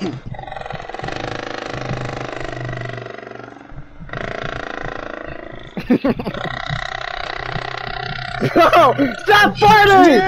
No! Stop fighting!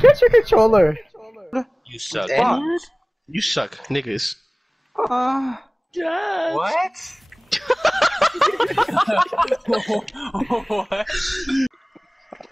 Get your controller. You suck. Edward? You suck, niggas. Uh, What? what?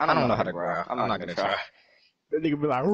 I don't know how to growl. I'm not gonna try. That nigga be like,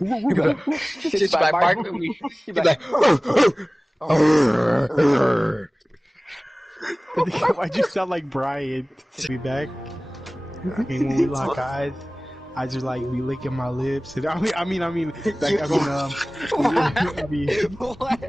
You be like, just by me. You be like, why'd you sound like Brian? Be back. I mean, when we lock eyes, I just like be licking my lips. And, I mean, I mean, I mean, like, I mean, um, I mean,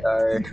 Sorry.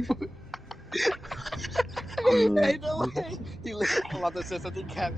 Hey, no way. He looked I'm about to say something, Cap.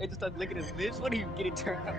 He just started licking his lips. What are you getting turned on?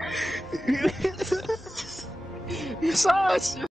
you saw us.